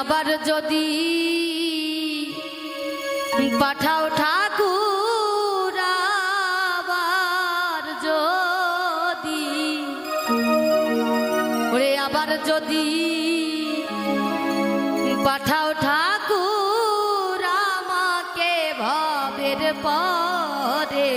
আবার যদি পাঠাও ঠাকুর আবার যদি, ওরে আবার যদি পাঠাও ঠাকুর আমাকে ভাবের পরে,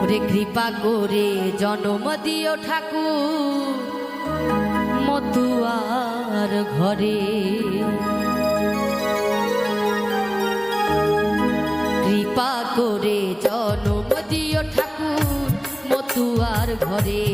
ওরে কৃপা করে জনম দিও ঠাকুর। মতুয়ার ঘরে। কৃপা করে জনম দিও ঠাকুর মতুয়ার ঘরে।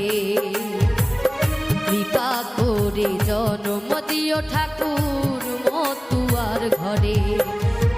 কৃপা করে জনম দিও ঠাকুর মতুয়ার ঘরে।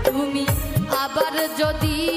তুমি আবার যদি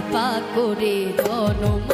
কৃপা করে জনম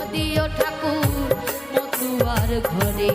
ঠাকুর মতুয়ার ঘরে।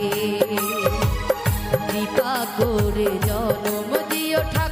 কৃপা করে জনম দিও ঠাকুর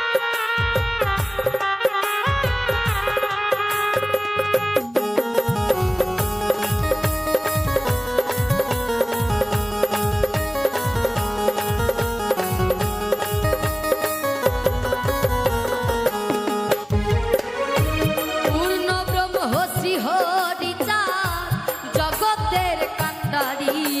নারী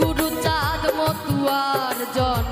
গুরু চাঁদ মতুয়ার জন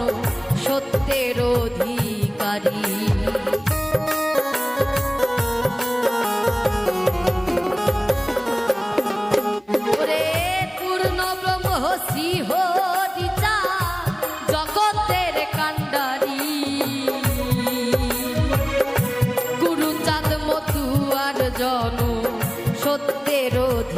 সত্যের অধিকারী।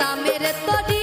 নামের তরি